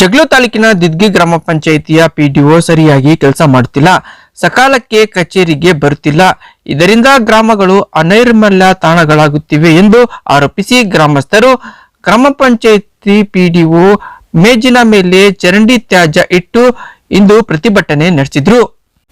ಜಗ್ಲು ತಾಲೂಕಿನ ದಿದ್ಗಿ ಗ್ರಾಮ ಪಂಚಾಯಿತಿಯ ಪಿಡಿಒ ಸರಿಯಾಗಿ ಕೆಲಸ ಮಾಡುತ್ತಿಲ್ಲ ಸಕಾಲಕ್ಕೆ ಕಚೇರಿಗೆ ಬರುತ್ತಿಲ್ಲ. ಇದರಿಂದ ಗ್ರಾಮಗಳು ಅನೈರ್ಮಲ್ಯ ತಾಣಗಳಾಗುತ್ತಿವೆ ಎಂದು ಆರೋಪಿಸಿ ಗ್ರಾಮಸ್ಥರು ಗ್ರಾಮ ಪಂಚಾಯಿತಿ ಪಿಡಿಒ ಮೇಜಿನ ಮೇಲೆ ಚರಂಡಿ ತ್ಯಾಜ್ಯ ಇಟ್ಟು ಇಂದು ಪ್ರತಿಭಟನೆ ನಡೆಸಿದ್ರು.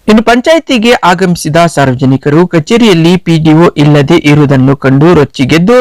ಇನ್ನು ಪಂಚಾಯಿತಿಗೆ ಆಗಮಿಸಿದ ಸಾರ್ವಜನಿಕರು ಕಚೇರಿಯಲ್ಲಿ ಪಿಡಿಒ ಇಲ್ಲದೆ ಇರುವುದನ್ನು ಕಂಡು ರೊಚ್ಚಿಗೆದ್ದು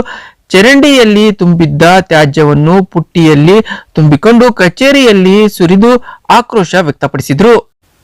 ಚರಂಡಿಯಲ್ಲಿ ತುಂಬಿದ್ದ ತ್ಯಾಜ್ಯವನ್ನು ಪುಟ್ಟಿಯಲ್ಲಿ ತುಂಬಿಕೊಂಡು ಕಚೇರಿಯಲ್ಲಿ ಸುರಿದು ಆಕ್ರೋಶ ವ್ಯಕ್ತಪಡಿಸಿದ್ರು.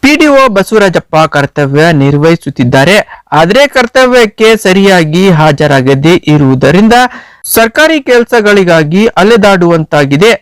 ಪಿಡಿಒ ಬಸವರಾಜಪ್ಪ ಕರ್ತವ್ಯ ನಿರ್ವಹಿಸುತ್ತಿದ್ದಾರೆ. ಆದರೆ ಕರ್ತವ್ಯಕ್ಕೆ ಸರಿಯಾಗಿ ಹಾಜರಾಗದೆ ಇರುವುದರಿಂದ ಸರ್ಕಾರಿ ಕೆಲಸಗಳಿಗಾಗಿ ಅಲೆದಾಡುವಂತಾಗಿದೆ.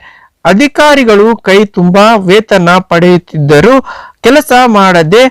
ಅಧಿಕಾರಿಗಳು ಕೈ ತುಂಬಾ ವೇತನ ಪಡೆಯುತ್ತಿದ್ದರೂ ಕೆಲಸ ಮಾಡದೆ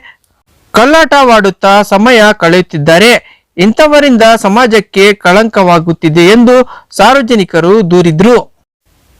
ಕಲ್ಲಾಟವಾಡುತ್ತಾ ಸಮಯ ಕಳೆಯುತ್ತಿದ್ದಾರೆ. ಇಂಥವರಿಂದ ಸಮಾಜಕ್ಕೆ ಕಳಂಕವಾಗುತ್ತಿದೆ ಎಂದು ಸಾರ್ವಜನಿಕರು ದೂರಿದ್ರು.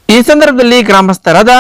ಈ ಸಂದರ್ಭದಲ್ಲಿ ಗ್ರಾಮಸ್ಥರಾದ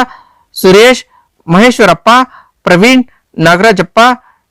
ಸುರೇಶ್ ಮಹೇಶ್ವರಪ್ಪ ಪ್ರವೀಣ್ ನಾಗರಾಜಪ್ಪ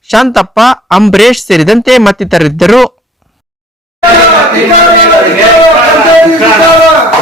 ಶಾಂತಪ್ಪ ಅಂಬರೇಶ್ ಸೇರಿದಂತೆ ಮತ್ತಿತರರಿದ್ದರು.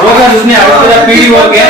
ರೋಗ ರುಜಿನ ಆಗುತ್ತಿದೆ ಪಿಡಿಒಗೆ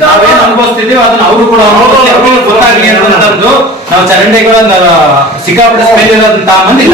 ನಾವೇನ್ ಅನುಭವಿಸ್ತಿದೀವಿ ಅದನ್ನ ಅವರು ಕೂಡ ಅನುಭವಿಸ್ಲಿ ಅವ್ರಿಗೆ ಗೊತ್ತಾಗ್ಲಿ ಅಂತಂದು ನಾವು ಚರಂಡಿಗಳನ್ನ ಸಿಕ್ಕಾಪಟ್ಟೆ ಸ್ಮೆಲ್ ಇರೋದಂತ ಮಂದಿ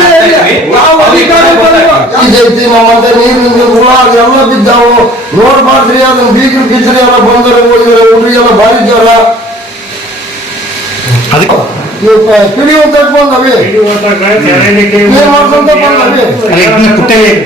ಇದೈತಿ ನಮ್ಮಂತ ನೀರಿನ ಹುಳ ಎಲ್ಲ ಬಿದ್ದಾವು? ನೋಡ್ಬಾರ್ದ್ರಿ ಅದನ್ನ ಬೀಗ್ರು ಗಿಜ್ರಿ ಎಲ್ಲ ಬಂದರೆ ಹೋಗಿದ್ರೆ ಹುಡುಗಿಯೆಲ್ಲ ಭಾರಿ ಜ್ವರ.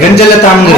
ಗಂಜಲ ತಗೊಂಡು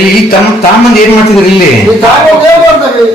ಇಲ್ಲಿ ತಮ್ಮ ಏನ್ ಮಾಡ್ತಿದ್ರು ಇಲ್ಲಿ ಈ ತಾಕೊಂಡ್ ಏನ್ ಮಾಡ್ತೇವಿ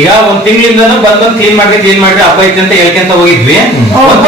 ಈಗ ಒಂದ್ ತಿಂಗಳಿಂದನೂ ಬಂದ್ ಕ್ಲೀನ್ ಮಾಡ್ರಿ ಕ್ಲೀನ್ ಮಾಡ್ರಿ ಹಬ್ಬ ಐತಿ ಅಂತ ಹೇಳ್ಕೊಂತ ಹೋಗಿದ್ವಿ. ಒಂದ್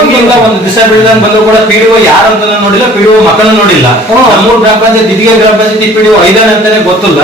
ಒಂದ್ ದಿವಸ ಬಿಡದಂಗ್ ಬಂದ್ರು ಕೂಡ ಪಿಡಿಒ ಯಾರಂತ ನೋಡಿಲ್ಲ ಪಿಡಿಒ ಮಕ್ಕಳನ್ನ ನೋಡಿಲ್ಲ. ನಮ್ಮೂರ್ ಗ್ರಾಮ ಪಂಚಾಯತ್ ದಿದಿಗೆ ಗ್ರಾಮ ಪಂಚಾಯತ್ ಪಿಡಿಒ ಐದನ ಅಂತಾನೆ ಗೊತ್ತಿಲ್ಲ.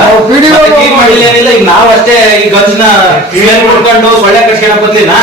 ಕ್ಲೀನ್ ಮಾಡಿಲ್ಲ ಏನಿಲ್ಲ ಈಗ ನಾವ್ ಅಷ್ಟೇ ಈ ಗಂಜನ ಕ್ಲೀನ್ ಮಾಡ್ಕೊಂಡು ಸೊಳ್ಳೆ ಕಟ್ಸ್ಕೊಳ ಬದ್ಲಿನ?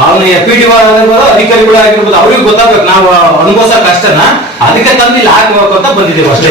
ಅವ್ನ ಡಿ ಆಗಿರ್ಬೋದು ಅಧಿಕಾರಿಗಳು ಆಗಿರ್ಬೋದು ಅವ್ರಿಗೆ ಗೊತ್ತಾಗ್ಬೇಕು ನಾವು ಅನುಭವಿಸೋ ಕಷ್ಟನ ಅದಕ್ಕೆ ತಂದು ಇಲ್ಲಿ ಹಾಕ್ಬೇಕು ಅಂತ ಬಂದಿದ್ದೀವಿ ಅಷ್ಟೇ.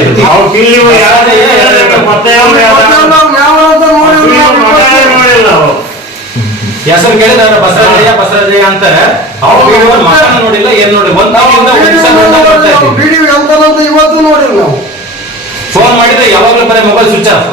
PDO ಹೆಸರು ಕೇಳಿದ್ರೆ ಬಸವರಾಜಯ್ಯ ಬಸವರಾಜಯ್ಯ ಅಂತಾರೆ. ಅವ್ರು PDO ಮಕ್ಕಳನ್ನ ನೋಡಿಲ್ಲ ಏನ್ ನೋಡಿ ಒಂದ್ ಇವತ್ತು ನೋಡಿಲ್ಲ ಫೋನ್ ಮಾಡಿದ್ರೆ ಯಾವಾಗ್ಲೂ ಬರೀ ಮೊಬೈಲ್ ಸ್ವಿಚ್ ಆಫ್.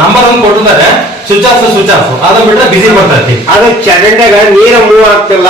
ನಂಬರ್ ಒಂದು ಕೊಟ್ಟಿದ್ದಾರೆ ಸ್ವಿಚ್ ಆಫ್ ಸ್ವಿಚ್ ಆಫ್. ಅದನ್ನ ಬಿಟ್ರೆ ಬಿಸಿ ಬರ್ತೈತಿ ಅದು ಚರಂಡಾಗ ನೀರ ಮೂವ್ ಆಗ್ತಿಲ್ಲ.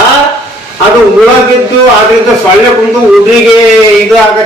ಅದು ಮುಳಗಿದ್ದು ಅದರಿಂದ ಸೊಳ್ಳೆ ಕುಂದು ಉದ್ರಿಗೆ ಇದು ಆಗ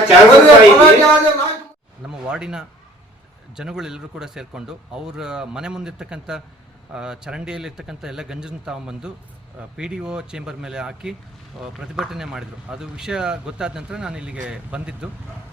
ನಮ್ಮ ವಾರ್ಡಿನ ಜನಗಳೆಲ್ಲರೂ ಕೂಡ ಸೇರಿಕೊಂಡು ಅವ್ರ ಮನೆ ಮುಂದಿರ್ತಕ್ಕಂಥ ಚರಂಡಿಯಲ್ಲಿರ್ತಕ್ಕಂಥ ಎಲ್ಲ ಗಂಜನ್ನು ತಗೊಂಬಂದು ಪಿ ಡಿ ಒ ಚೇಂಬರ್ ಮೇಲೆ ಹಾಕಿ ಪ್ರತಿಭಟನೆ ಮಾಡಿದರು. ಅದು ವಿಷಯ ಗೊತ್ತಾದ ನಂತರ ನಾನು ಇಲ್ಲಿಗೆ ಬಂದಿದ್ದು.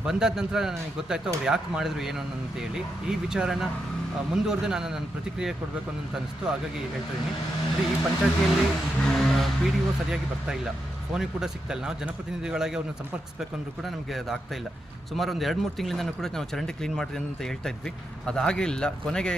ಬಂದಾದ ನಂತರ ನನಗೆ ಗೊತ್ತಾಯಿತು ಅವ್ರು ಯಾಕೆ ಮಾಡಿದ್ರು, ಏನು ಅಂತ ಹೇಳಿ. ಈ ವಿಚಾರನ ಮುಂದುವರೆದು ನಾನು ನನ್ನ ಪ್ರತಿಕ್ರಿಯೆ ಕೊಡಬೇಕು ಅಂತ ಅನಿಸ್ತು. ಹಾಗಾಗಿ ಹೇಳ್ತಾ ಇದ್ದೀನಿ. ಈ ಪಂಚಾಯತಿಯಲ್ಲಿ ಪಿ ಡಿ ಒ ಸರಿಯಾಗಿ ಬರ್ತಾ ಇಲ್ಲ. ಫೋನಿಗೆ ಕೂಡ ಸಿಗ್ತಾ ಇಲ್ಲ. ನಾವು ಜನಪ್ರತಿನಿಧಿಗಳಾಗಿ ಅವ್ರನ್ನ ಸಂಪರ್ಕಿಸಬೇಕು ಅಂದ್ರೂ ಕೂಡ ನಮಗೆ ಅದು ಆಗ್ತಾ ಇಲ್ಲ. ಸುಮಾರು ಒಂದು ಎರಡು ಮೂರು ತಿಂಗಳಿಂದ ಕೂಡ ನಾವು ಚರಂಡಿ ಕ್ಲೀನ್ ಮಾಡಿರಿ ಅಂತ ಹೇಳ್ತಾ ಇದ್ವಿ. ಅದು ಹಾಗೇ ಇಲ್ಲ. ಕೊನೆಗೆ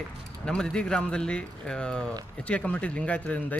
ನಮ್ಮ ದಿದಿ ಗ್ರಾಮದಲ್ಲಿ ಎಚ್ ಕೆ ಕಮ್ಯುನಿಟಿ ಲಿಂಗಾಯತರಿಂದ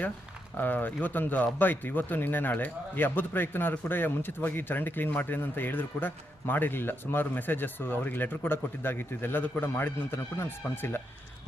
ಆ, ಇವತ್ತೊಂದು ಹಬ್ಬ ಇತ್ತು. ಇವತ್ತು ನಿನ್ನೆ ನಾಳೆ. ಈ ಹಬ್ಬದ ಪ್ರಯುಕ್ತನಾದ್ರು ಕೂಡ ಮುಂಚಿತವಾಗಿ ಚರಂಡಿ ಕ್ಲೀನ್ ಮಾಡಿರಿ ಅಂತ ಹೇಳಿದ್ರು ಕೂಡ ಮಾಡಿರಲಿಲ್ಲ. ಸುಮಾರು ಮೆಸೇಜಸ್ಸು ಅವರಿಗೆ ಲೆಟರ್ ಕೂಡ ಕೊಟ್ಟಿದ್ದಾಗಿತ್ತು. ಇದೆಲ್ಲದೂ ಕೂಡ ಮಾಡಿದ ನಂತರ ಕೂಡ ನಾನು ಸ್ಪಂದಿಸಿಲ್ಲ.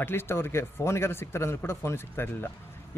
ಅಟ್ಲೀಸ್ಟ್ ಅವರಿಗೆ ಫೋನಿಗಾರ ಸಿಗ್ತಾರೆ ಅಂದರೂ ಕೂಡ ಫೋನ್ ಸಿಗ್ತಾ ಇರಲಿಲ್ಲ.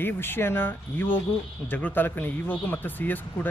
ಈ ವಿಷಯನ ಇಒಗೂ ಜಗಳೂರು ತಾಲೂಕಿನ ಇಒಗೂ ಮತ್ತು ಸಿ ಎಸ್ಗೂ ಕೂಡ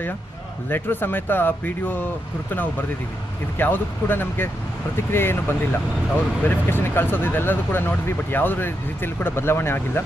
ಲೆಟ್ರ್ ಸಮೇತ ಆ ಪಿ ಡಿ ಒ ಕುರಿತು ನಾವು ಬರೆದಿದ್ದೀವಿ. ಇದಕ್ಕೆ ಯಾವುದಕ್ಕೂ ಕೂಡ ನಮಗೆ ಪ್ರತಿಕ್ರಿಯೆ ಏನು ಬಂದಿಲ್ಲ. ಅವರು ವೆರಿಫಿಕೇಷನ್ ಕಳಿಸೋದು ಇದೆಲ್ಲದೂ ಕೂಡ ನೋಡಿದ್ವಿ ಬಟ್ ಯಾವುದೇ ರೀತಿಯಲ್ಲಿ ಕೂಡ ಬದಲಾವಣೆ ಆಗಿಲ್ಲ.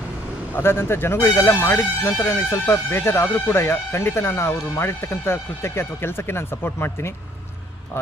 ಅದಾದಂಥ ಜನಗಳು ಇದೆಲ್ಲ ಮಾಡಿದ ನಂತರ ನನಗೆ ಸ್ವಲ್ಪ ಬೇಜಾರಾದರೂ ಕೂಡ ಖಂಡಿತ ನಾನು ಅವರು ಮಾಡಿರ್ತಕ್ಕಂಥ ಕೃತ್ಯಕ್ಕೆ ಅಥವಾ ಕೆಲಸಕ್ಕೆ ನಾನು ಸಪೋರ್ಟ್ ಮಾಡ್ತೀನಿ.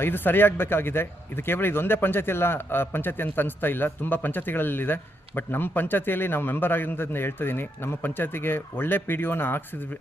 ಇದು ಸರಿಯಾಗಬೇಕಾಗಿದೆ. ಇದು ಕೇವಲ ಇದೊಂದೇ ಪಂಚಾಯತಿ ಎಲ್ಲ ಆ, ಪಂಚಾಯತಿ ಅಂತ ಅನಿಸ್ತಾ ಇಲ್ಲ. ತುಂಬ ಪಂಚಾಯತಿಗಳಲ್ಲಿದೆ. ಬಟ್ ನಮ್ಮ ಪಂಚಾಯತಿಯಲ್ಲಿ ನಾವು ಮೆಂಬರ್ ಆಗಿರೋದನ್ನ ಹೇಳ್ತಿದ್ದೀನಿ ನಮ್ಮ ಪಂಚಾಯತಿಗೆ ಒಳ್ಳೆ ಪಿ ಡಿ ಒನ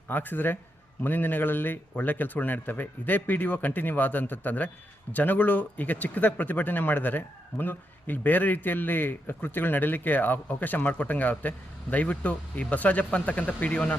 ಹಾಕ್ಸಿದ್ರೆ ಮುಂದಿನ ದಿನಗಳಲ್ಲಿ ಒಳ್ಳೆ ಕೆಲಸಗಳು ನಡೀತವೆ. ಇದೇ ಪಿ ಡಿ ಒ ಕಂಟಿನ್ಯೂ ಆದಂತಂದರೆ ಜನಗಳು ಈಗ ಚಿಕ್ಕದಾಗಿ ಪ್ರತಿಭಟನೆ ಮಾಡಿದ್ದಾರೆ. ಮುಂದೆ ಇಲ್ಲಿ ಬೇರೆ ರೀತಿಯಲ್ಲಿ ಕೃತಿಗಳು ನಡೀಲಿಕ್ಕೆ ಅವ- ಅವಕಾಶ ಮಾಡಿಕೊಟ್ಟಂಗೆ ಆಗುತ್ತೆ ದಯವಿಟ್ಟು ಈ ಬಸವರಾಜಪ್ಪ ಅಂತಕ್ಕಂಥ ಪಿ ಡಿ ಒನ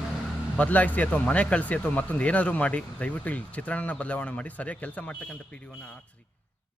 ಬದಲಾಯಿಸಿ ಅಥವಾ ಮನೆ ಕಳಿಸಿ ಅಥವಾ ಮತ್ತೊಂದು ಏನಾದರೂ ಮಾಡಿ, ದಯವಿಟ್ಟು ಇಲ್ಲಿ ಚಿತ್ರಣನ ಬದಲಾವಣೆ ಮಾಡಿ, ಸರಿಯಾಗಿ ಕೆಲಸ ಮಾಡ್ತಕ್ಕಂಥ ಪಿ ಡಿ ಒನ ಹಾಕ್ಸಿ